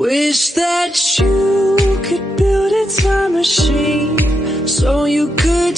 Wish that you could build a time machine so you could